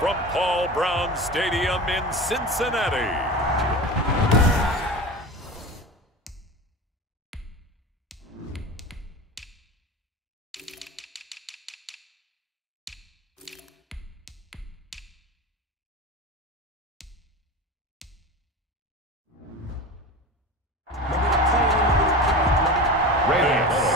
from Paul Brown Stadium in Cincinnati.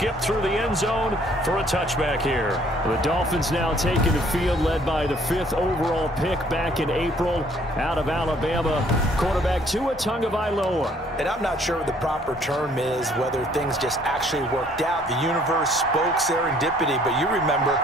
Skip through the end zone for a touchback here. The Dolphins now taking the field led by the fifth overall pick back in April out of Alabama. Quarterback Tua Tagovailoa. And I'm not sure what the proper term is, whether things just actually worked out. The universe spoke serendipity, but you remember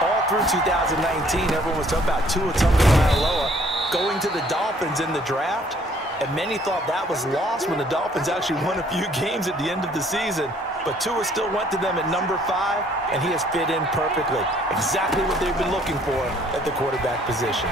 all through 2019, everyone was talking about Tua Tagovailoa going to the Dolphins in the draft and many thought that was lost when the Dolphins actually won a few games at the end of the season. But Tua still went to them at number five, and he has fit in perfectly. Exactly what they've been looking for at the quarterback position.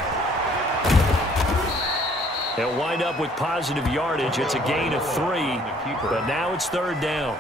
They'll wind up with positive yardage. It's a gain of three, but now it's third down.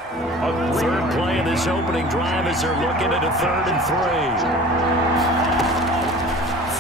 Third play of this opening drive as they're looking at a third and three.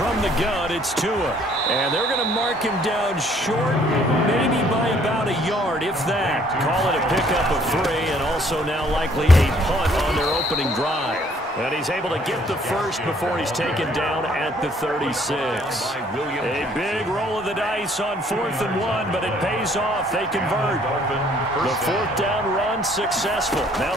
From the gun, it's Tua. And they're going to mark him down short, maybe by about a yard, if that. Call it a pickup of three, and also now likely a punt on their opening drive. And he's able to get the first before he's taken down at the 36. A big roll of the dice on fourth and one, but it pays off. They convert. The fourth down run successful. Now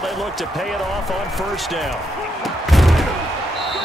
they look to pay it off on first down.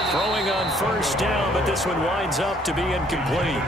Throwing on first down, but this one winds up to be incomplete.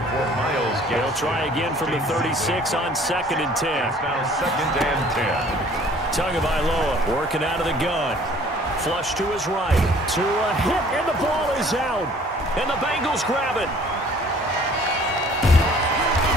They'll try again from the 36 on second and 10. Now second and 10. Tagovailoa working out of the gun. Flush to his right. To a hit, and the ball is out. And the Bengals grab it.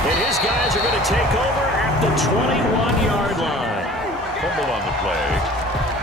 And his guys are going to take over at the 21-yard line. Fumble on the play.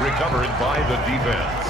Recovered by the defense.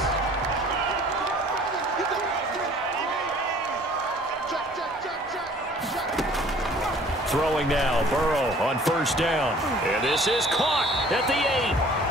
Throwing now, Burrow on first down. And this is caught at the 8.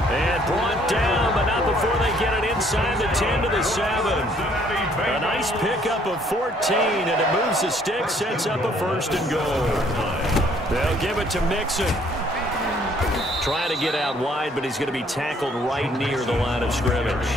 And brought down, but not before they get it inside the 10 to the 7. A nice pickup of 14, and it moves the stick, sets up a first and goal. They'll give it to Mixon. Trying to get out wide, but he's going to be tackled right near the line of scrimmage.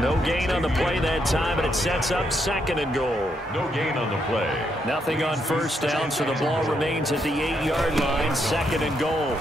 No gain on the play that time, and it sets up second and goal. No gain on the play. Nothing on first down, so the ball remains at the eight-yard line, second and goal.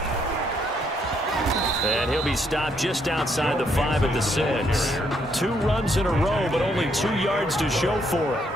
And he'll be stopped just outside the five at the six. Two runs in a row, but only two yards to show for it.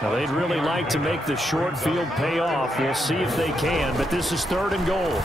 Now, they'd really like to make the short field pay off. We'll see if they can, but this is third and goal.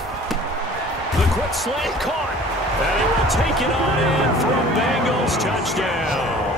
Quick slant caught. And he will take it on in from Bengals touchdown.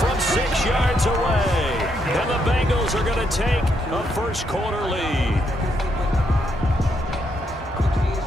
From six yards away. And the Bengals are going to take a first quarter lead.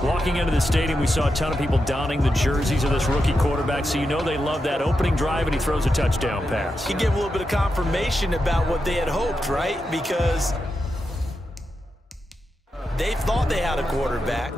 Walking into the stadium, we saw a ton of people donning the jerseys of this rookie quarterback, so you know they love that opening drive, and he throws a touchdown pass. He gave a little bit of confirmation about what they had hoped, right? Because they thought they had a quarterback.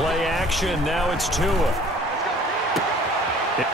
Play action. Now it's Tua.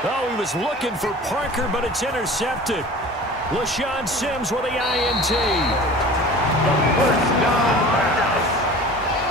Oh, he was looking for Parker, but it's intercepted. LeShaun Sims with the INT.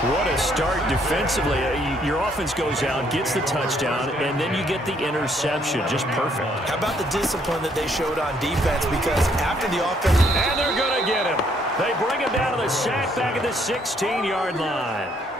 What a start defensively. Uh, your offense goes out, gets the touchdown, and then you get the interception. Just perfect. How about the discipline that they showed on defense? Because after the offense... And they're going to get him. They bring him down to the sack back at the 16-yard line.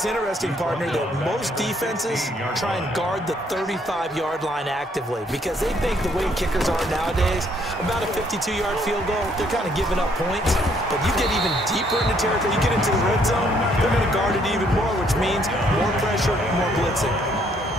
It's interesting, partner, that most defenses try and guard the 35-yard line actively because they think the way kickers are nowadays, about a 52-yard field goal, they're kind of giving up points. But you get even deeper into territory, you get into the red zone, they're going to guard it even more, which means more pressure, more blitzing.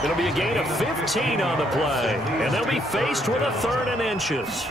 It'll be a gain of 15 on the play, and they'll be faced with a third and inches.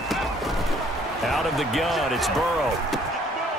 Out of the gun, it's Burrow.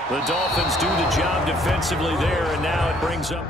The Dolphins do the job defensively there, and now it brings up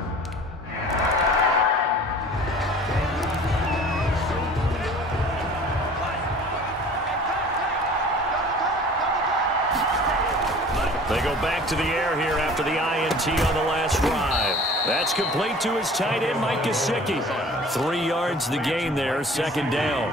They go back to the air here after the INT on the last drive. That's complete to his tight end, Mike Gesicki. Three yards the gain there, second down.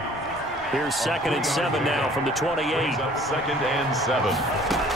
Here's second and seven now from the 28. Second and seven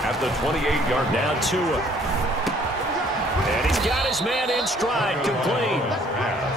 at the 28-yard line. Now Tua. And he's got his man in stride, complete.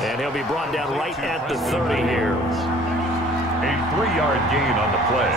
And he'll be brought down right at the 30 here. A three-yard gain on the play.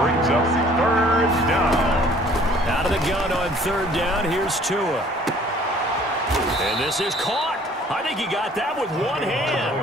Brings up third down. Out of the gun on third down, here's Tua. And this is caught. I think he got that with one hand.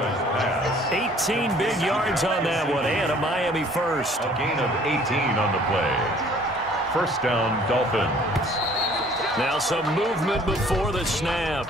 18 big yards on that one, and a Miami first. A gain of 18 on the play. First down, Dolphins. Now some movement before the snap.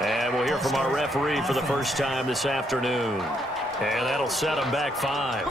And we'll hear from our referee for the first time this afternoon. And that'll set them back five.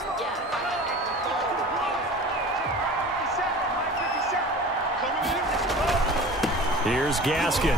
Here's Gaskin.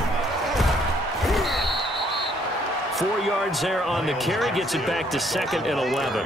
Four yards there on the carry. Gets it back to second and 11.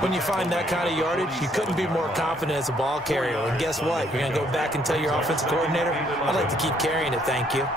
When you find that kind of yardage, you couldn't be more confident as a ball carrier. And guess what? You're going to go back and tell your offensive coordinator, I'd like to keep carrying it, thank you.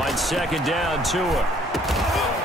On second down, Tua.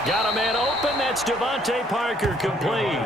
Got a man open. That's DeVante Parker complete.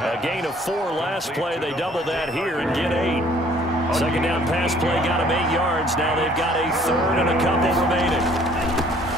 A gain of four last play. They double that here and get eight. Second down pass play got him eight yards. Now they've got a third and a couple remaining.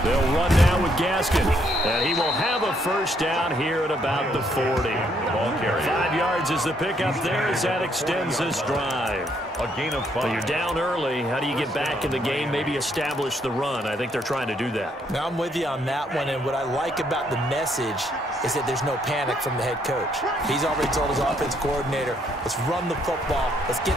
They'll run now with Gaskin. And he will have a first down here at about the 40. Ball carrier. Five yards is the pickup there as that extends this drive. A gain of But five. you're down early. How do you get back in the game? Maybe establish the run. I think they're trying to do that. Now, I'm with you on that one, and what I like about the message is that there's no panic from the head coach. He's already told his offense coordinator, let's run the football, let's get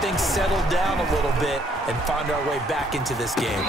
things settled down a little bit, and find our way back into this game.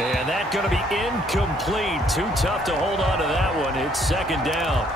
And that going to be incomplete. Too tough to hold on to that one. It's second down.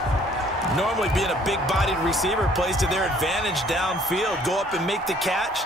Normally being a big-bodied receiver plays to their advantage downfield. Go up and make the catch,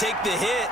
take the hit,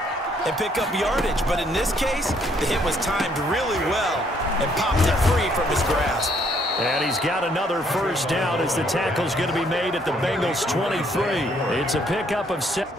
and pick up yardage. But in this case, the hit was timed really well and popped it free from his grasp. And he's got another first down as the tackle's going to be made at the Bengals 23. It's a pickup of seven.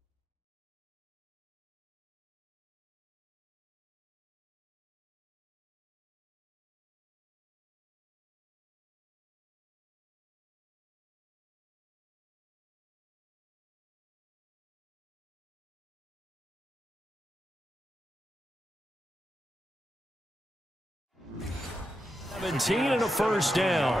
Seventeen and a first down.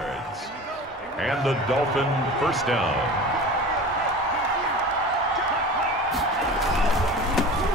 And the Dolphin first down.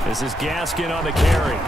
This is Gaskin on the carry.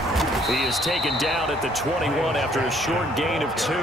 He is taken down at the 21 after a short gain of two.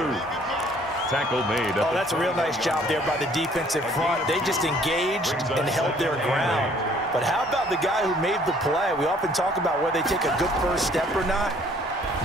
Tackle made. Oh, that's a real nice job there by the defensive front. They just engaged and held their ground. But how about the guy who made the play? We often talk about whether they take a good first step or not.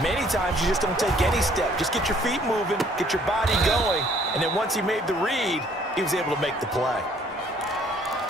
Many times you just don't take any step. Just get your feet moving, get your body going, and then once he made the read, he was able to make the play.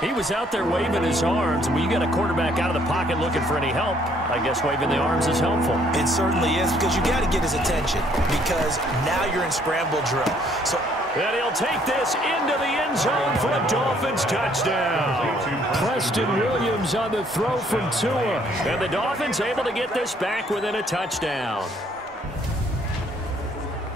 He was out there waving his arms. and When you got a quarterback out of the pocket looking for any help, I guess waving the arms is helpful. It certainly is because you got to get his attention because now you're in scramble drill. So And he'll take this into the end zone for a Dolphins touchdown. Preston Williams on the throw from Tua. And the Dolphins able to get this back within a touchdown.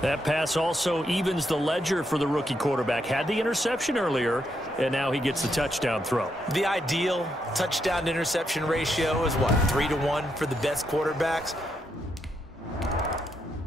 That pass also evens the ledger for the rookie quarterback. Had the interception earlier, and now he gets the touchdown throw. The ideal touchdown interception ratio is what, three to one for the best quarterbacks?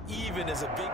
Even as a big...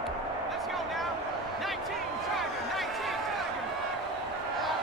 Let's go now. 19, Tiger, 19, Tiger.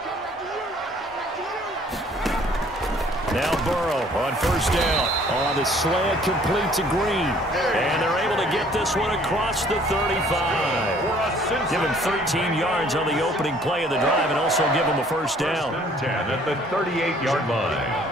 Come back to you. Come back to you. Now Burrow on first down. On the slant complete to Green. And they're able to get this one across the 35. Give him 13 yards on the opening play of the drive and also give him a first First down. and 10 at the 38-yard line.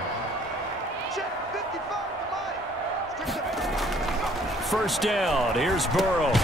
Check 55 to Mike. First down. Here's Burrow.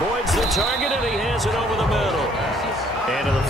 Boyd's the target, and he has it over the middle. And to the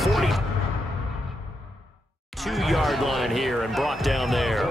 42-yard line here and brought down there.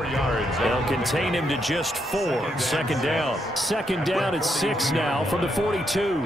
They'll contain him to just four. Second down. Second down at six now from the 42.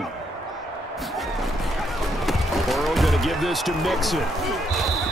Burrow going to give this to Mixon.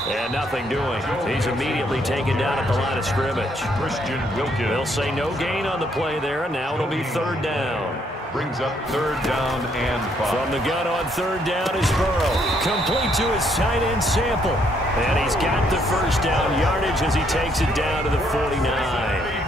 And nothing doing. He's immediately taken down at the line of scrimmage. Christian Wilkins. They'll say no gain on the play there, and now it'll be third down. Brings up third down and five. From the gun on third down is Burrow. Complete to his tight end sample. And he's got the first down yardage as he takes it down to the 49.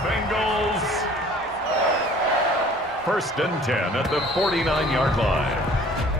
Bengals. First and 10 at the 49-yard line.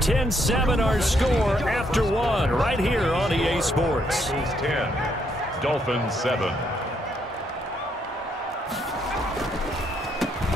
10-7 our score after one right here on EA Sports. Bengals 10, Dolphins 7.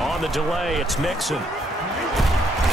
On the delay, it's Mixon.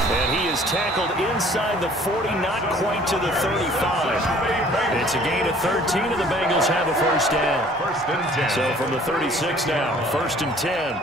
And he is tackled inside the 40, not quite to the 35. It's a gain of 13, and the Bengals have a first down. First and 10. So from the 36 now, first and 10.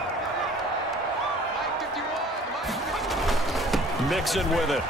Mixon with it.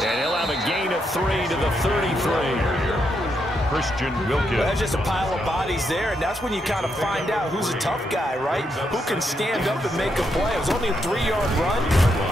And he'll have a gain of three to the 33. Christian Wilkins. Well, that's just a pile of bodies there, and that's when you kind of find out who's a tough guy, right? Who can stand up and make a play. It was only a three-yard run,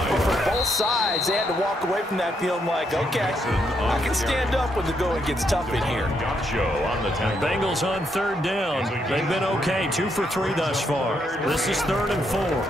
but for both sides, they had to walk away from that feeling like, okay, I can stand up when the going gets tough in here. Godchaux on the tackle. Bengals on third down. They've been okay, two for three thus far. This is third and four.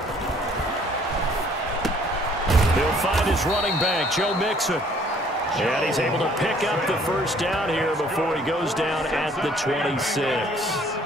He'll find his running back, Joe Mixon. And he's able to pick up the first down here before he goes down at the 26.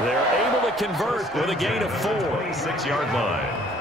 They're able to convert with a gain of four. Six-yard line.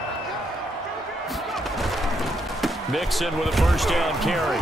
Mixon with a first down carry.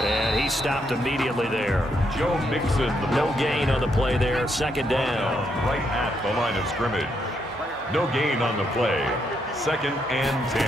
And he stopped immediately there. Joe Mixon, the No gain on the play there. Second down. right at the line of scrimmage. No gain on the play. Second and 10.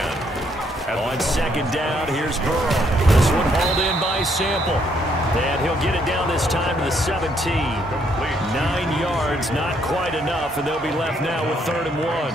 At On second down, here's Burrow. This one hauled in by Sample. And he'll get it down this time to the 17. Nine yards, not quite enough, and they'll be left now with third and one.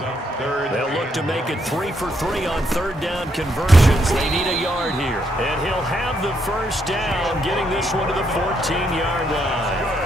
They'll look to make it three for three on third down conversions. They need a yard here. And he'll have the first down, getting this one to the 14-yard line.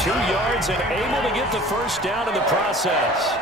Two yards and able to get the first down in the process.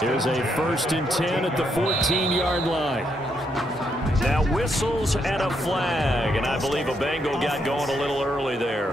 Here's a first and 10 at the 14-yard line. Now whistles and a flag, and I believe a Bengal got going a little early there.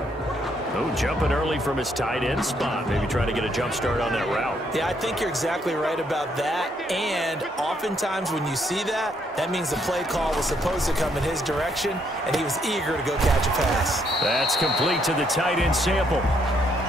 Oh, jumping early from his tight end spot. Maybe trying to get a jump start on that route. Yeah, I think you're exactly right about that. And oftentimes when you see that, that means the play call was supposed to come in his direction, and he was eager to go catch a pass. That's complete to the tight end sample.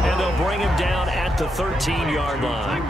And they'll bring him down at the 13-yard line.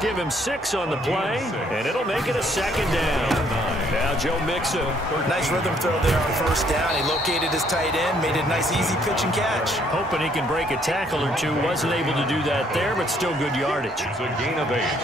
Give him six on the play, and it'll make it a second down. Now Joe Mixon. Nice rhythm throw there on first down. He located his tight end, made a nice easy pitch and catch. Hoping he can break a tackle or two. Wasn't able to do that there, but still good yardage. It's a gain of eight.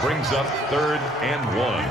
Brings up third and one.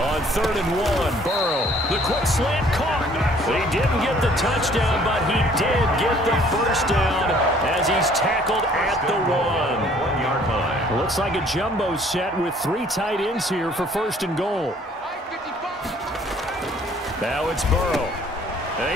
On third and one, Burrow. The quick slant caught. He didn't get the touchdown, but he did get the first down as he's tackled at the one. Looks like a jumbo set with three tight ends here for first and goal. Now it's Burrow.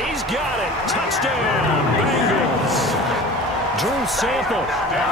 He's got it. Touchdown, Bengals. Drew Sample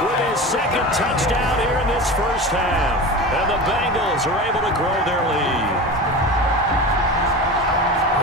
with his second touchdown here in this first half. And the Bengals are able to grow their lead.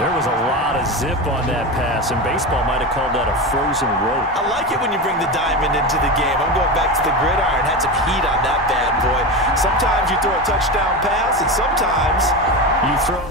There was a lot of zip on that pass, and baseball might have called that a frozen rope. I like it when you bring the diamond into the game. I'm going back to the gridiron. Had some heat on that bad boy. Sometimes you throw a touchdown pass, and sometimes You throw...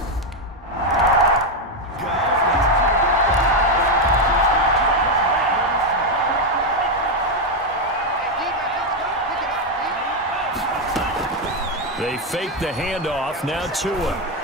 They fake the handoff. Now Tua.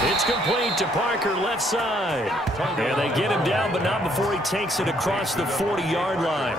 It's complete to Parker left side. And they get him down, but not before he takes it across the 40-yard line.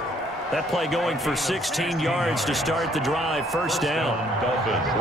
That play going for 16 yards to start the drive. First down.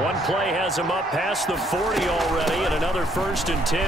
One play has him up past the 40 already, and another first and 10.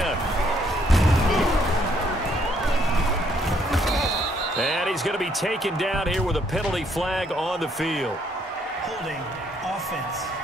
And he's going to be taken down here with a penalty flag on the field. Holding offense.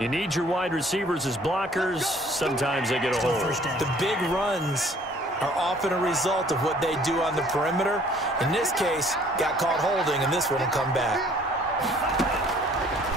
You need your wide receivers as blockers. Sometimes they get a hold. first the big runs are often a result of what they do on the perimeter. In this case, got caught holding, and this one will come back.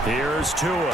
Here's Tua.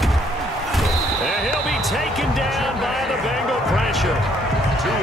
And he'll be taken down by the Bengal pressure. Well,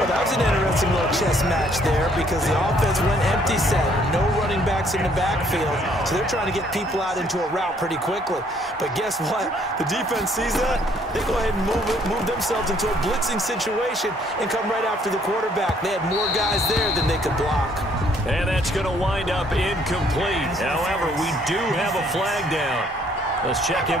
oh, that was an interesting little chess match there because the offense went empty set. No running backs in the backfield, so they're trying to get people out into a route pretty quickly. But guess what? The defense sees that. They go ahead and move, it, move themselves into a blitzing situation and come right after the quarterback. They had more guys there than they could block. And that's going to wind up incomplete. However, we do have a flag down. Let's check in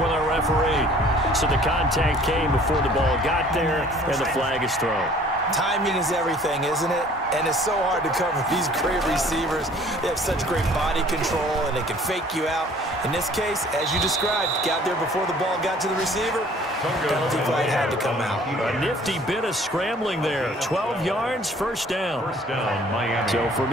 with our referee. So the contact came before the ball got there, and the flag is thrown. Timing is everything, isn't it? And it's so hard to cover these great receivers. They have such great body control, and they can fake you out. In this case, as you described, got there before the ball got to the receiver. Penalty flag had to come out. A nifty bit of scrambling there. 12 yards, first down. First down, Miami. So from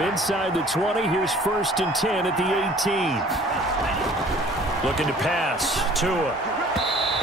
inside the 20, here's first and 10 at the 18. Looking to pass. Tua.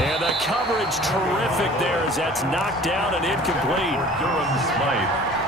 And the coverage terrific there as that's knocked down and incomplete.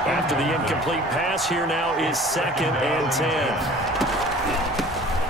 After the incomplete pass, here now is second and 10.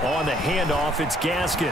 On the handoff, it's Gaskin.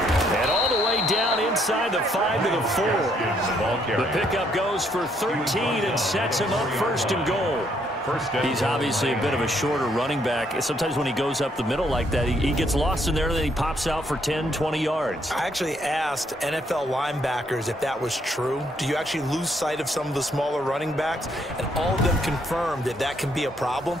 And all the way down inside the 5 to the 4. The pickup goes for 13 and sets him up first and goal. First and He's obviously a bit of a shorter running back. Sometimes when he goes up the middle like that, he, he gets lost in there, and then he pops out for 10, 20 yards. I actually asked NFL linebackers if that was true. Do you actually lose sight of some of the smaller running backs? And all of them confirmed that that can be a problem.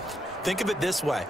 Think of it this way.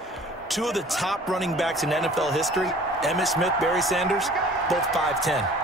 Two of the top running backs in NFL history, Emmitt Smith, Barry Sanders, both 5'10".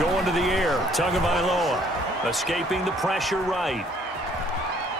Going to the air, Tagovailoa, escaping the pressure right.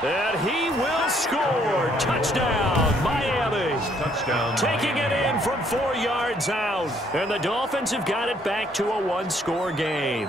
And he will score. Touchdown, Miami. touchdown. Taking it in from four yards out. And the Dolphins have got it back to a one-score game.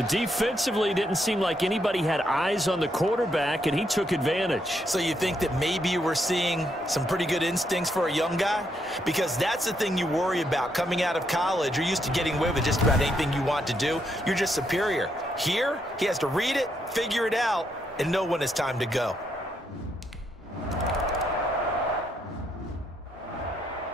But defensively, didn't seem like anybody had eyes on the quarterback, and he took advantage. So you think that maybe we're seeing some pretty good instincts for a young guy? Because that's the thing you worry about coming out of college. You're used to getting away with just about anything you want to do. You're just superior. Here, he has to read it, figure it out, and know when it's time to go.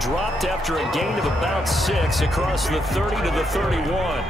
Dropped after a gain of about six across the 30 to the 31.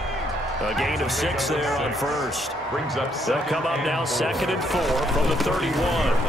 A gain of six there on first. Brings up They'll come up now second and four from the 31.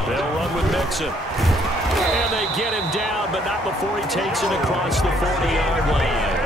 They'll run with Mixon. And they get him down, but not before he takes it across the 40-yard line.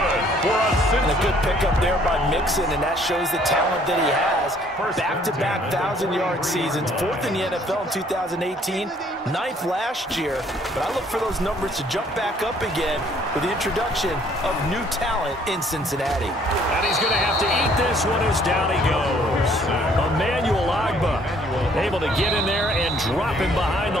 And a Simpson. good pickup there by Mixon, and that shows the talent that he has. Back-to-back 1,000-yard seasons, fourth in the NFL in 2018, ninth last year. But I look for those numbers to jump back up again with the introduction of new talent in Cincinnati. And he's going to have to eat this one as down he goes. Emmanuel Ogbah able to get in there and drop him behind the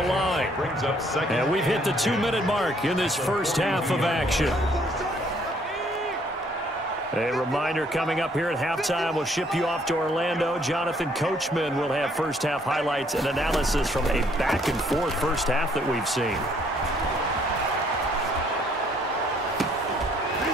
line. Brings up second. And we've hit the two-minute mark in this first half of action. A reminder coming up here at halftime, we'll ship you off to Orlando. Jonathan Coachman will have first half highlights and analysis from a back and forth first half that we've seen.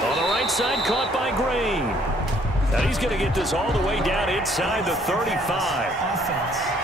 On the right side, caught by Green. And he's going to get this all the way down inside the 35.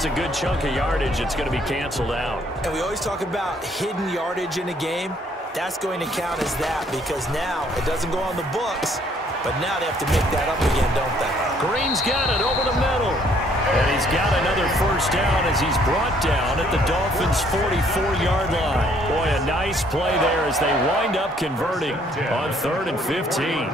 That's a good chunk of yardage. It's going to be canceled out. And we always talk about hidden yardage in a game. That's going to count as that because now it doesn't go on the books, but now they have to make that up again, don't they? Green's got it over the middle. And he's got another first down as he's brought down at the Dolphins' 44-yard line. Boy, a nice play there as they wind up converting on third and 15.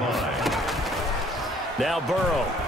Now Burrow.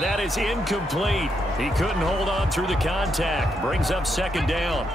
And that is incomplete. He couldn't hold on through the contact. Brings up second down.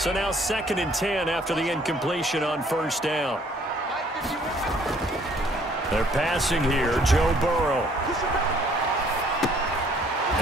So now second and 10 after the incompletion on first down. They're passing here, Joe Burrow.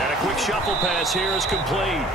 And a quick shuffle pass here is complete.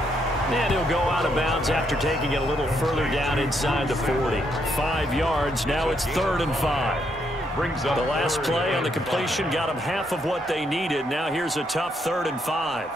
And he'll go out of bounds after taking it a little further down inside the 40. Five yards, now it's third and five. Brings up The last play on the completion got them half of what they needed. Now here's a tough third and five.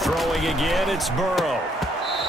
Throwing again, it's Burrow.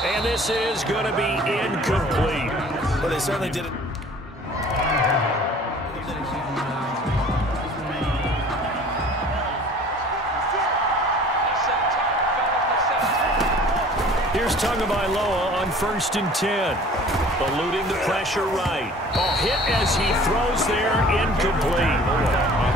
And this is going to be incomplete. Well, they certainly did it. Here's Tagovailoa on first and 10. Eluding the pressure right. Oh, hit as he throws there, incomplete.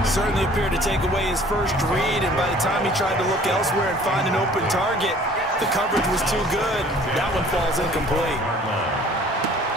Certainly appeared to take away his first read, and by the time he tried to look elsewhere and find an open target, the coverage was too good. That one falls incomplete.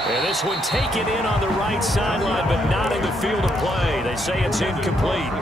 And this one taken in on the right sideline, but not in the field of play. They say it's incomplete.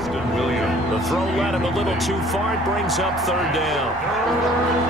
The throw led him a little too far. It brings up third down.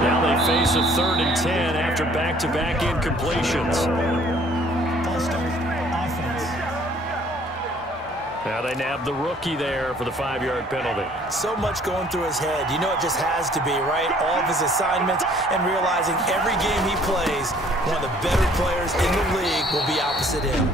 Now they face a third and 10 after back-to-back incompletions. They nab the rookie there for the five-yard penalty. So much going through his head. You know it just has to be, right? All of his assignments and realizing every game he plays, one of the better players in the league will be opposite him.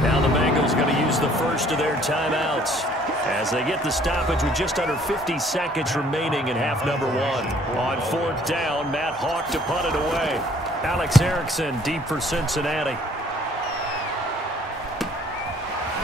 Now the Bengals going to use the first of their timeouts as they get the stoppage with just under 50 seconds remaining in half number one. On fourth down, Matt Haack to punt it away. Alex Erickson deep for Cincinnati.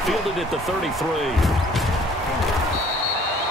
Fielded at the 33.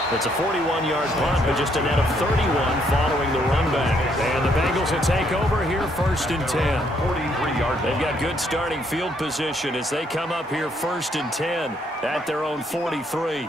It's a 41-yard punt, but just a net of 31 following the run back. And the Bengals will take over here first and 10. 43-yard They've got good starting field position as they come up here first and 10 at their own 43.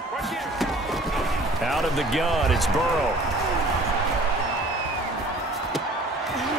Out of the gun, it's Burrow.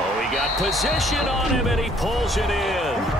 Oh, he got position on him, and he pulls it in.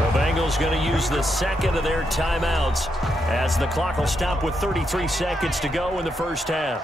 The Bengals going to use the second of their timeouts as the clock will stop with 33 seconds to go in the first half.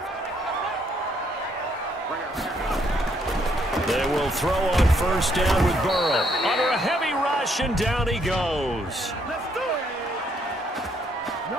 They will throw on first down with Burrow. Under a heavy rush, and down he goes.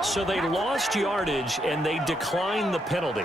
So they lost yardage, and they declined the penalty.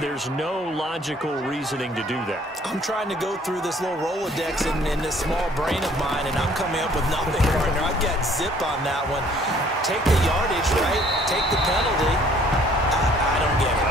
There's no logical reasoning to do that. I'm trying to go through this little Rolodex in, in this small brain of mine, and I'm coming up with nothing, partner. I've got zip on that one. Take the yardage, right? Take the penalty. I, I don't get it.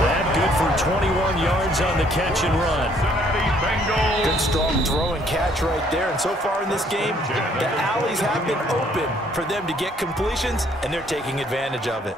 That good for 21 yards on the catch and run. Bengals. Good strong throw and catch right there. And so far in this game, the alleys have been open for them to get completions, and they're taking advantage of it.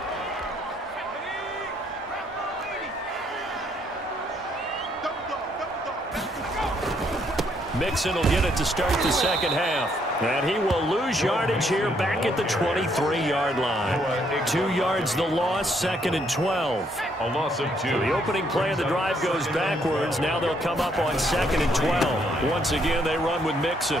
Mixon will get it to start the second half. And he will lose yardage here back at the 23-yard line. Two yards the loss, second and 12. A loss of two. The opening play of the drive goes backwards. Now they'll come up on second and 12. Once again, they run with Mixon.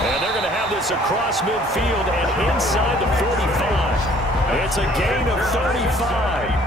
And they're going to have this across midfield and inside the 45. It's a gain of 35.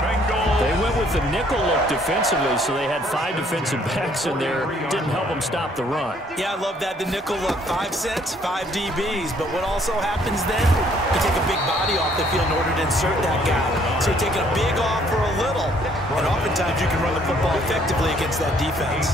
They went with the nickel look defensively, so they had five defensive backs in there. Didn't help them stop the run. Yeah, I love that. The nickel look, five sets, five DBs. But what also happens then, you take a big body off the field in order to insert that guy. So you're taking a big off for a little. And oftentimes you can run the football effectively against that defense.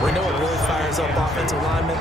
We know it really fires up offensive linemen?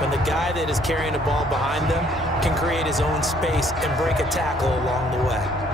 When the guy that is carrying the ball behind them can create his own space and break a tackle along the way.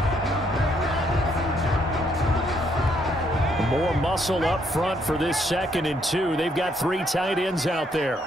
More muscle up front for this second and two. They've got three tight ends out there.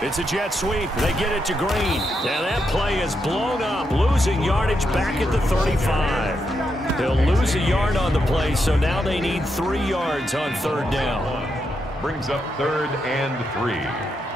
It's a jet sweep. They get it to Green. Now that play is blown up, losing yardage back at the 35. They'll lose a yard on the play, so now they need three yards on third down. Brings up third and three.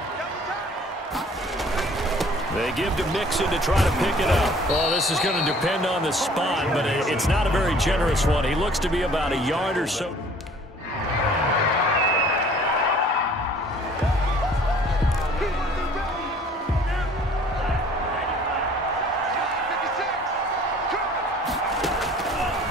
They give to Mixon to try to pick it up. Well, this is going to depend on the spot, but it- it's not a very generous one. He looks to be about a yard or so.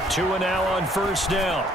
Two and now on first down.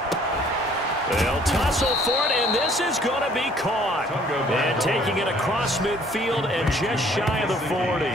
They'll tussle for it, and this is going to be caught. And taking it across midfield and just shy of the 40.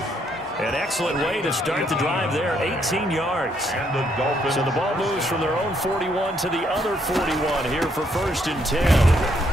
An excellent way to start the drive there, 18 yards. And the Dolphins. So the ball moves from their own 41 to the other 41 here for first and 10.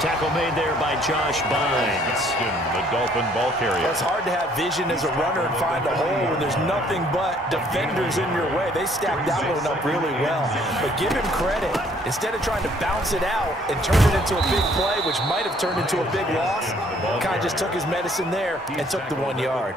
Tackle made there by Josh Bynes. The Dolphin ball carrier. It's hard to have vision as a runner and find a hole when there's nothing but defenders in your way. They stacked that one up really well. But give him credit. Instead of trying to bounce it out and turn it into a big play, which might have turned into a big loss, kind of just took his medicine there and took the one yard.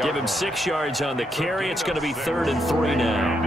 Give him six yards on the carry. It's going to be third and three now.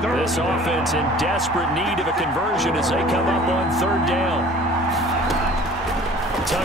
This offense in desperate need of a conversion as they come up on third down.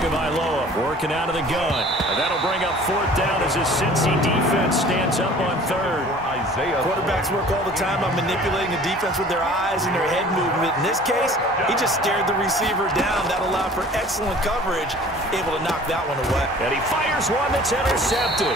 Tagovailoa working out of the gun. And that'll bring up fourth down as his Cincy defense stands up on third. Isaiah. Quarterbacks work all the time on manipulating the defense with their eyes and their head movement. In this case, he just stared the receiver down. That allowed for excellent coverage, able to knock that one away. And he fires one that's intercepted.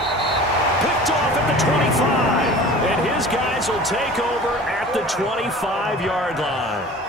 Picked off at the 25. And his guys will take over at the 25-yard line.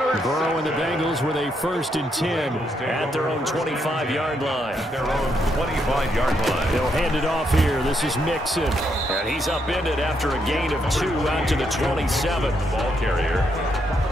Burrow and the Bengals with a first and 10 at their own 25-yard line. Their own 25-yard line. They'll hand it off here. This is Mixon. And he's upended after a gain of two out to the 27. Ball carrier.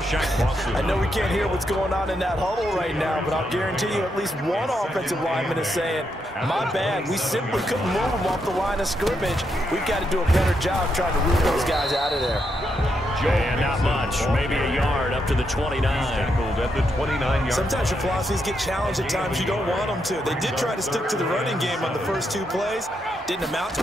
Shaq Bossu. I know we can't hear what's going on in that huddle right now, but I'll guarantee you at least one offensive lineman is saying, my bad, we simply couldn't move them off the line of scrimmage. We've got to do a better job trying to root those guys out of there. And not much. Maybe a yard up to the 29. Tackled at the 29-yard Sometimes your philosophies get challenged at times you don't want them to. They did try to stick to the running game on the first two plays. Didn't amount to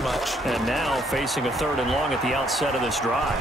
much. And now facing a third and long at the outset of this drive.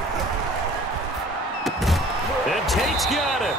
And Tate's got it.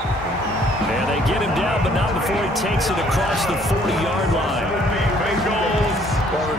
And they get him down, but not before he takes it across the 40-yard line.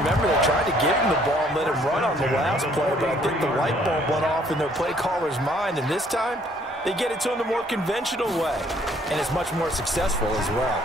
Well, remember, they tried to give him the ball and let him run on the last play, but I think the light bulb went off in their play caller's mind, and this time they get it to him the more conventional way, and it's much more successful as well.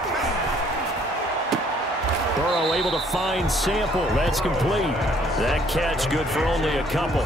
Burrow able to find Sample. That's complete. That catch good for only a couple.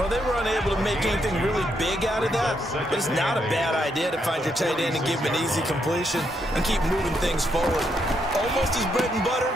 Well, they were unable to make anything really big out of that, but it's not a bad idea to find your tight end and give him an easy completion and keep moving things forward. Almost his bread and butter.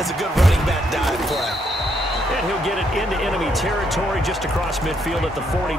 It's a good running back dive play. And he'll get it into enemy territory just across midfield at the 49.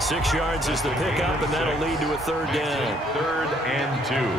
Six yards is the pickup, and that'll lead to a third down. Third and two.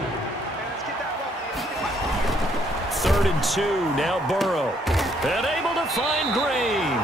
Third and two, now Burrow. And able to find Green.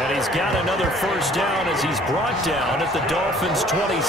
And he's got another first down as he's brought down at the Dolphins' 26.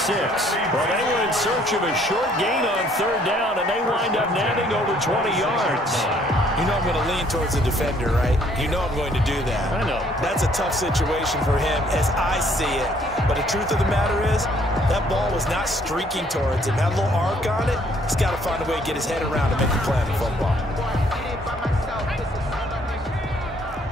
Well, they were in search of a short gain on third down, and they wind up nabbing over 20 yards. You know I'm going to lean towards the defender, right? You know I'm going to do that. I know. That's a tough situation for him as I see it. But the truth of the matter is, that ball was not streaking towards him. That little arc on it, he's got to find a way to get his head around and make a play on the football.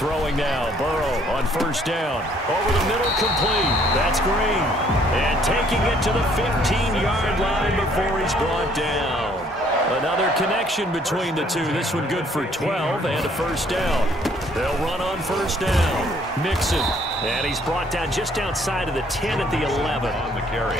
Throwing now, Burrow on first down. Over the middle, complete. That's Green. And taking it to the 15-yard line before he's brought down. Another connection between the two. This one good for 12 and a first down. They'll run on first down. Mixon. And he's brought down just outside of the 10 at the 11. On the carry.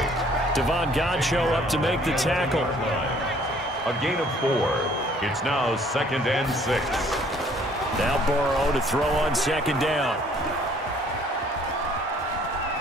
Devon Godchaux up to make the tackle. A gain of four. It's now second and six. Now Burrow to throw on second down.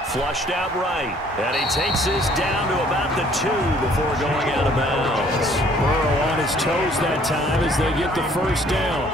Flushed out right. And he takes this down to about the two before going out of bounds. Burrow on his toes that time as they get the first down.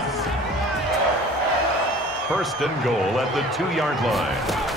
First and goal at the two-yard line.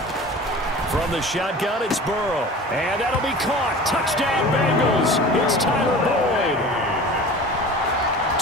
From the shotgun, it's Burrow. And that'll be caught. Touchdown, Bengals. It's Tyler Boyd.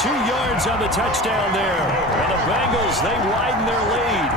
Two yards on the touchdown there. And the Bengals, they widen their lead.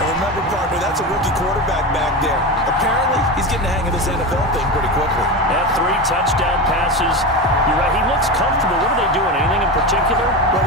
And remember, partner, that's a rookie quarterback back there. Apparently, he's getting the hang of this NFL thing pretty quickly. Had three touchdown passes. You're right. He looks comfortable. What are they doing? Anything in particular? Well,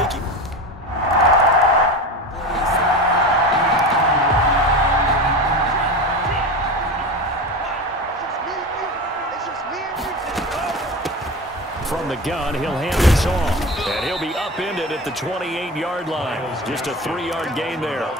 gun, he'll hand this off. And he'll be upended at the 28-yard line. Just a three-yard gain there. Ball.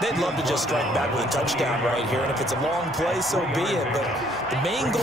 They'd love to just strike back with a touchdown right here, and if it's a long play, so be it. But the main goal,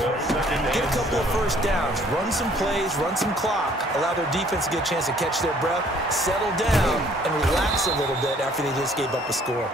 get a couple of first downs, run some plays, run some clock, allow their defense to get a chance to catch their breath, settle down, and relax a little bit after they just gave up a score.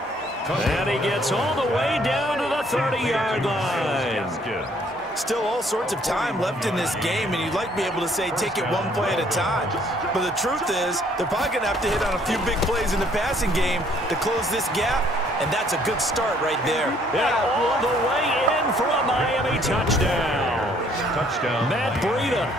And he gets all the way down to the 30-yard line. Still all sorts of time left in this game, and you'd like to be able to say take it one play at a time. But the truth is, they're probably going to have to hit on a few big plays in the passing game to close this gap, and that's a good start right there. And all the way in for a Miami touchdown. Touchdown. Matt Breida,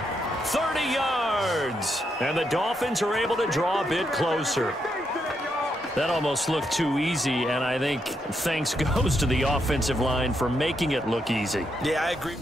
30 yards. And the Dolphins are able to draw a bit closer. That almost looked too easy, and I think thanks goes to the offensive line for making it look easy. Yeah, I agree.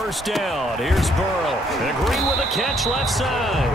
First down. Here's Burrow. And Green with a catch left side.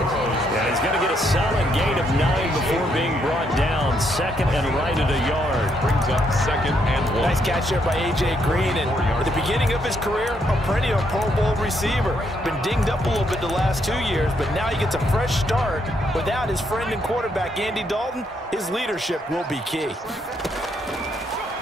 And he's going to get a solid gain of nine before being brought down. Second and right at a yard. Brings up second and one. Nice catch there by A.J. Green. And at the beginning of his career, a perennial Pro Bowl receiver. Been dinged up a little bit the last two years, but now he gets a fresh start. Without his friend and quarterback, Andy Dalton, his leadership will be key.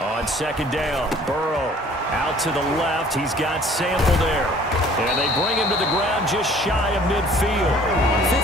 On second down, Burrow out to the left. He's got Sample there. And they bring him to the ground just shy of midfield.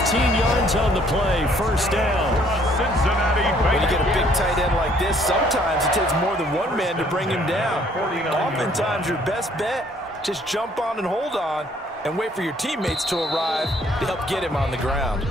15 yards on the play. First down. Cincinnati When you get a big tight end like this, sometimes it takes more than one man to bring him down. Oftentimes, your best bet, just jump on and hold on and wait for your teammates to arrive to help get him on the ground.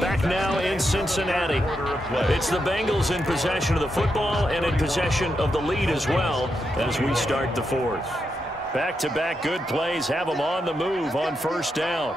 Back now in Cincinnati. It's the Bengals in possession of the football and in possession of the lead as well as we start the fourth. Back-to-back -back good plays have them on the move on first down.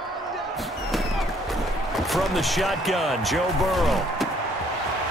From the shotgun, Joe Burrow.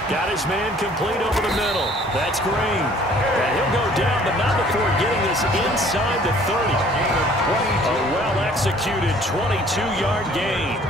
Got his man complete over the middle. That's Green. And he'll go down, but not before getting this inside the 30. A well-executed 22-yard gain.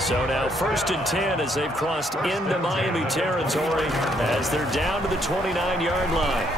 So now first and 10 as they've crossed into Miami territory as they're down to the 29-yard line.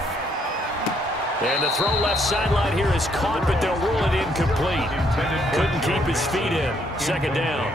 And the throw left sideline here is caught, but they'll rule it incomplete. Couldn't keep his feet in. Second down.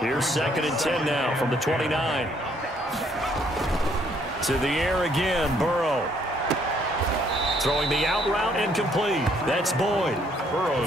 Here's second and 10 now from the 29. To the air again, Burrow. Throwing the out route and complete. That's Boyd.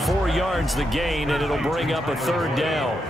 Four yards the gain, and it'll bring up a third down.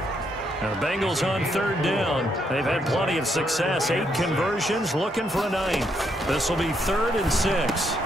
Now the Bengals on third down. They've had plenty of success. Eight conversions, looking for a ninth. This will be third and six.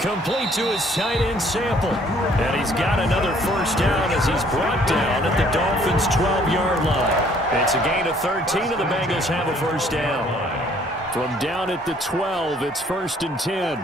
Complete to his tight end sample. And he's got another first down as he's brought down at the Dolphins' 12-yard line. It's a gain of 13, and the Bengals have a first down. From down at the 12, it's first and 10.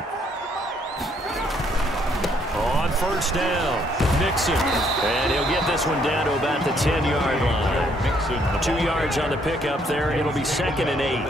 On first down, Mixon. And he'll get this one down to about the 10-yard line. Two yards on the pickup there. It'll be second and eight.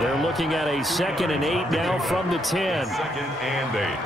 They're looking at a second and eight now from the 10. Second and eight.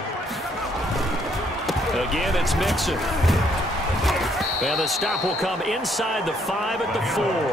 Again, it's Mixon. And the stop will come inside the five at the four.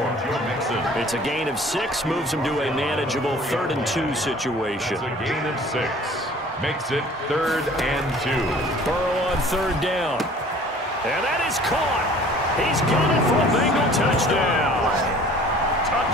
It's a gain of six, moves him to a manageable third and two situation. It's a gain of six. Makes it third and two. Burrow on third down. And that is caught. He's got it for a Bengal touchdown.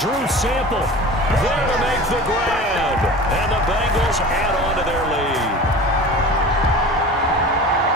Drew Sample there to make the grab. And the Bengals add on to their lead.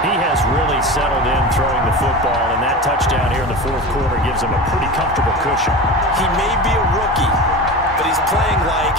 He has really settled in throwing the football, and that touchdown here in the fourth quarter gives him a pretty comfortable cushion. He may be a rookie, but he's playing like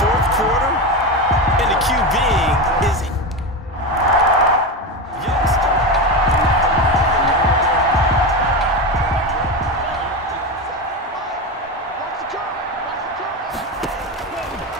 fourth quarter, and the QB is... Yes.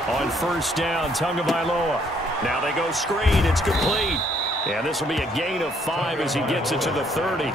On first down, Tagovailoa. Now they go screen. It's complete. And this will be a gain of five as he gets it to the 30.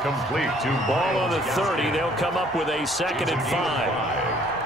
Complete to Ball on the 30. They'll come up with a second and five.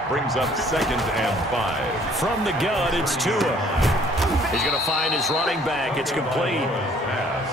Brings up second and five. From the gun, it's Tua. He's going to find his running back. It's complete.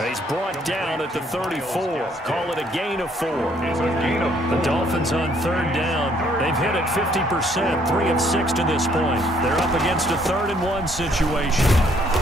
He's brought down at the 34. Call it a gain of four. It's a gain of The Dolphins on third down. They've hit it 50%, three of six to this point. They're up against a third and one situation.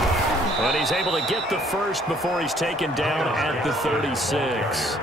But he's able to get the first before he's taken down at the 36.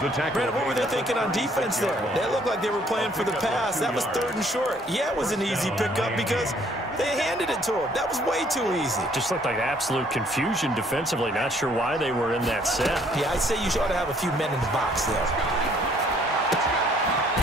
The tackle. Brandon, what were they thinking on defense there? They looked like they were playing for the pass. That was third and short. Yeah, it was an easy pickup because they handed it to him. That was way too easy. Just looked like absolute confusion defensively. Not sure why they were in that set. Yeah, I'd say you ought to have a few men in the box there.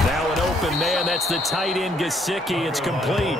Now an open man. That's the tight end, Gesicki. It's complete.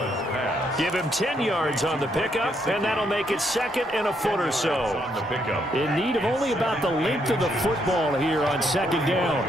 Give him 10 yards on the pickup, and that'll make it second and a foot or so. On the pickup. In need of only about the length of the football here on second down.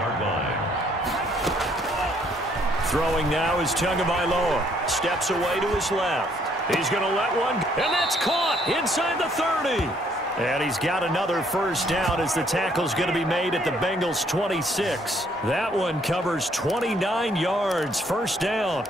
Throwing now is Tagovailoa. Steps away to his left. He's going to let one, and that's caught inside the 30. And he's got another first down as the tackle's going to be made at the Bengals 26. That one covers 29 yards, first down.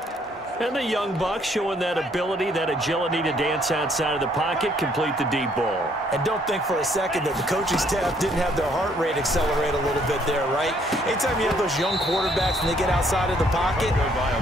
And the young buck showing that ability, that agility to dance outside of the pocket, complete the deep ball. And don't think for a second that the coaching staff didn't have their heart rate accelerate a little bit there, right? Anytime you have those young quarterbacks and they get outside of the pocket,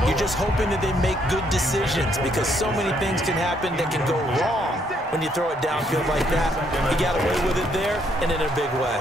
you're just hoping that they make good decisions because so many things can happen that can go wrong when you throw it downfield like that. He got away with it there and in a big way.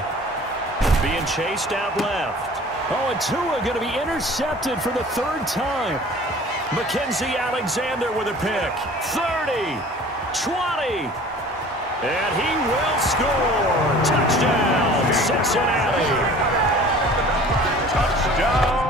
Being chased out left. Oh, and Tua going to be intercepted for the third time. Mackensie Alexander with a pick. 30, 20, and he will score. Touchdown, Cincinnati. Touchdown.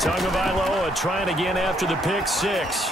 Tagovailoa trying again after the pick six.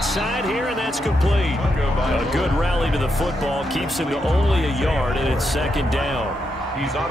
Right side here, and that's complete. A good rally to the football keeps him to only a yard, and it's second down.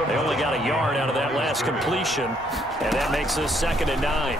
They only got a yard out of that last completion, and that makes us second and nine.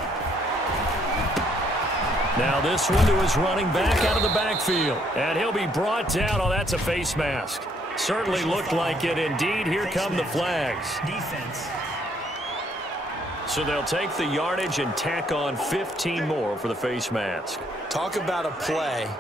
Now this one to his running back out of the backfield, and he'll be brought down. Oh, that's a face mask. Certainly looked like it. Indeed, here come the flags. Defense. So they'll take the yardage and tack on 15 more for the face mask. Talk about a play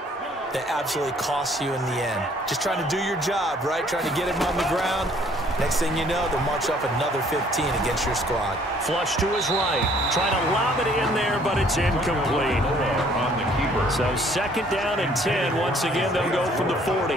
that absolutely costs you in the end. Just trying to do your job, right? Trying to get him on the ground. Next thing you know, they'll march off another 15 against your squad. Flush to his right. Trying to lob it in there, but it's incomplete. on the keeper. So second down and 10. Once again, they'll go from the 40.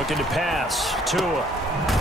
Looking to pass. Tua.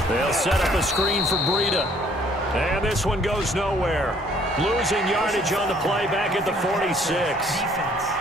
They'll set up a screen for Breida. And this one goes nowhere. Losing yardage on the play back at the 46.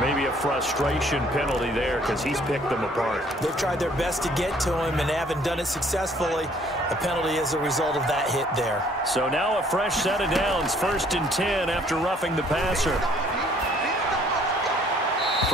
Maybe a frustration penalty there because he's picked them apart. They've tried their best to get to him and haven't done it successfully. A penalty as a result of that hit there. So now a fresh set of downs. First and 10 after roughing the passer.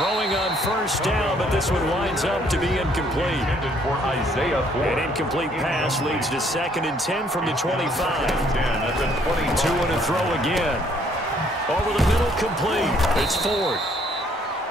Throwing on first down, but this one winds up to be incomplete. An incomplete pass leads to second and 10 from the 25. 10 at the 22. Two and a throw again. Over the middle, complete. It's Ford.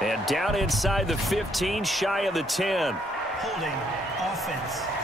And down inside the 15, shy of the 10. Holding. Offense.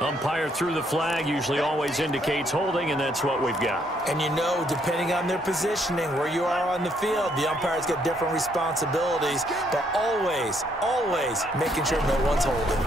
Umpire threw the flag, usually always indicates holding, and that's what we've got. And you know, depending on their positioning, where you are on the field, the umpires get different responsibilities, but always, always making sure no one's holding.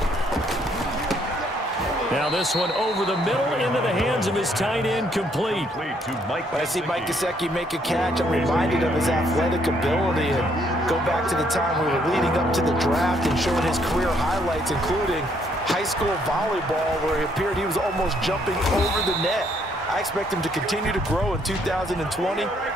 Now this one over the middle into the hands of his tight end, complete. Complete to Mike When I see Mike. Gesicki make a catch, I'm reminded of his athletic ability and go back to the time we were leading up to the draft and showing his career highlights, including high school volleyball, where it appeared he was almost jumping over the net. I expect him to continue to grow in 2020,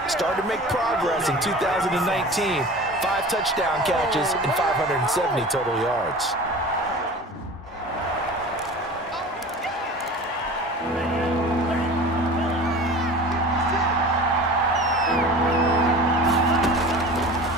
start to make progress in 2019. Five touchdown catches and 570 total yards.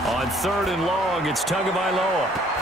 On third and long, it's Tagovailoa.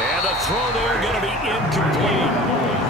And a throw there going to be incomplete.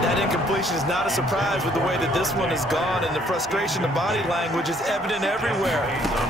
That incompletion is not a surprise with the way that this one has gone, and the frustration, the body language is evident everywhere.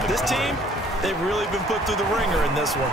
This team, they've really been put through the ringer in this one.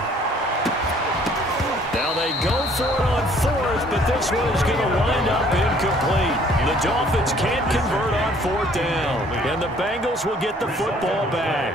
Now they go for it on fourth, but this one is going to wind up incomplete. The Dolphins can't convert on fourth down. And the Bengals will get the football back.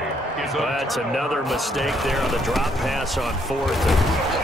That's another mistake there on the drop pass on fourth.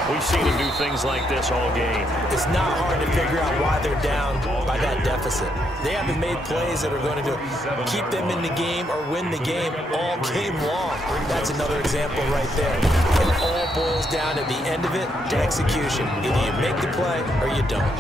We've seen him do things like this all game. It's not hard to figure out why they're down by that deficit. They haven't made plays that are going to keep them in the game or win the game all game long. That's another example right there. It all boils down at the end of it to execution. Either you make the play or you don't.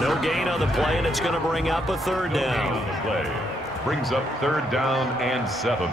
No gain on the play, and it's going to bring up a third down. On the play. Brings up third down and seven.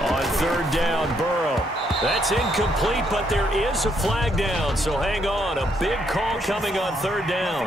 On third down, Burrow. That's incomplete, but there is a flag down, so hang on. A big call coming on third down.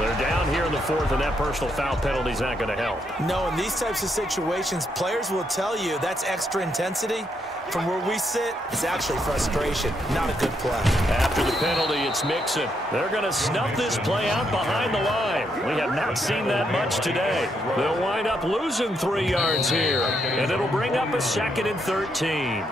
They're down here in the fourth, and that personal foul penalty is not going to help. No, in these types of situations, players will tell you that's extra intensity. From where we sit, it's actually frustration, not a good play. After the penalty, it's Mixon. They're going to snuff this play out behind the line. We have not seen that much today. They'll wind up losing three yards here, and it'll bring up a second and 13.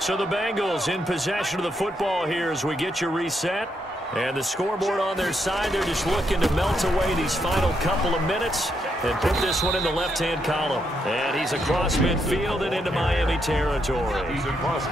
So the Bengals in possession of the football here as we get you reset. And the scoreboard on their side, they're just looking to melt away these final couple of minutes and put this one in the left-hand column. And he's across midfield and into Miami territory.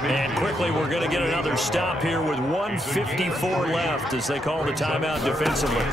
And quickly, we're going to get another stop here with 154 left as they call the timeout defensively.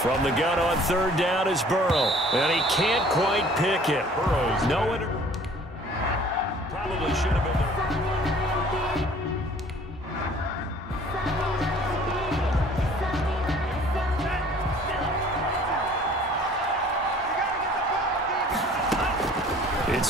From the gun on third down is Burrow. And he can't quite pick it. No inter Probably should have been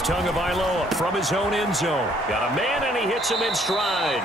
there. It's Tagovailoa from his own end zone. Got a man, and he hits him in stride.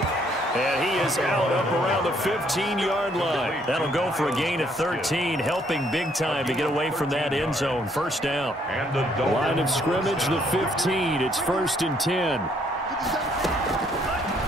And he is out up around the 15-yard line. That'll go for a gain of 13, helping big time to get away from that end zone. First down. And the Line of scrimmage, the 15. It's first and 10.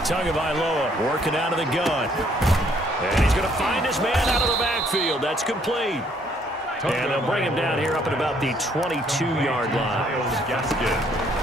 Tagovailoa working out of the gun. And he's going to find his man out of the backfield. That's complete. And they'll bring him down here up at about the 22-yard line. Myles Gaskin.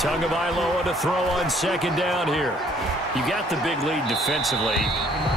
Tagovailoa to throw on second down here. You got the big lead defensively.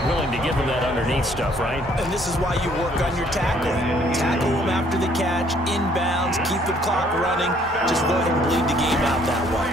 Willing to give him that underneath stuff, right? And this is why you work on your tackling. Tackle them after the catch, inbounds, keep the clock running. Just go ahead and bleed the game out that way.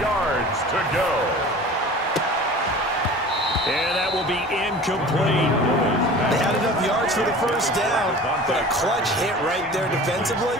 Yards to go. And that will be incomplete. They had enough yards for the first down, but a clutch hit right there defensively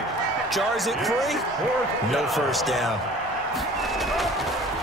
jars it free. No first down.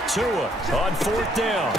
Tua on fourth down.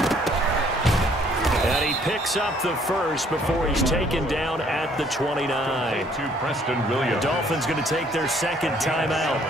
And he picks up the first before he's taken down at the 29. To Preston Williams. Dolphins going to take their second timeout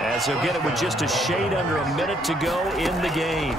as they'll get it with just a shade under a minute to go in the game.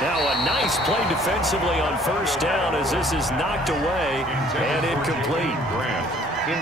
Now a nice play defensively on first down as this is knocked away and incomplete.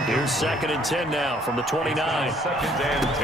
Here's second and 10 now from the 29. Second and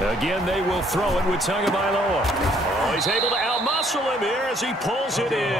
10. Again, they will throw it with Tagovailoa. Oh, he's able to outmuscle him here as he pulls it in.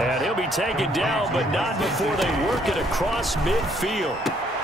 And he'll be taken down, but not before they work it across midfield.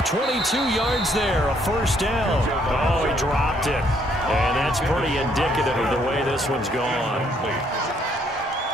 22 yards there, a first down. Oh, he dropped it. And that's pretty indicative of the way this one's gone.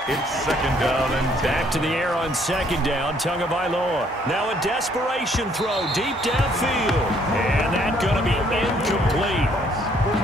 It's second down and 10. Back to the air on second down, Tagovailoa. Now a desperation throw deep downfield. And that's going to be incomplete.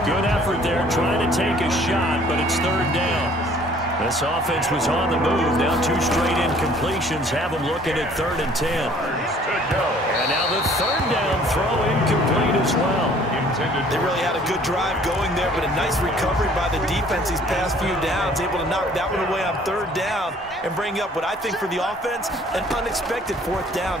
Good effort there trying to take a shot, but it's third down. This offense was on the move. Now two straight incompletions have them looking at third and 10. Yards to go. And now the third down throw incomplete as well. Intended They really had a good drive going there, but a nice recovery by the defense these past few downs, able to knock that one away on third down and bring up what I think for the offense, an unexpected fourth down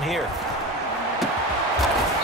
here.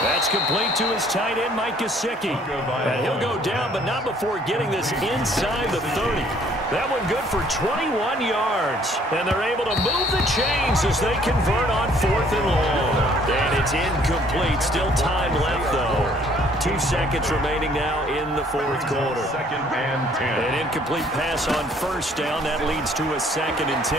That's complete to his tight end, Mike Gesicki. And he'll go down, but not before getting this inside the 30. That one good for 21 yards. And they're able to move the chains as they convert on fourth and long. And it's incomplete. Still time left, though. Two seconds remaining now in the fourth quarter. second and 10. An incomplete pass on first down. That leads to a second and 10.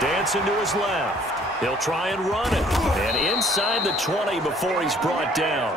Dancing to his left. He'll try and run it. And inside the 20 before he's brought down.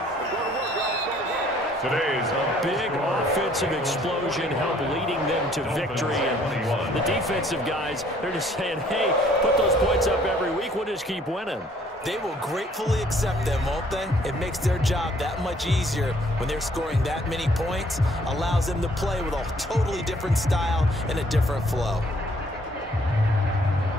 Today's a Big offensive explosion helped leading them to victory. And the defensive guys, they're just saying, hey, put those points up every week. We'll just keep winning. They will gratefully accept them, won't they? It makes their job that much easier when they're scoring that many points, allows them to play with a totally different style and a different flow.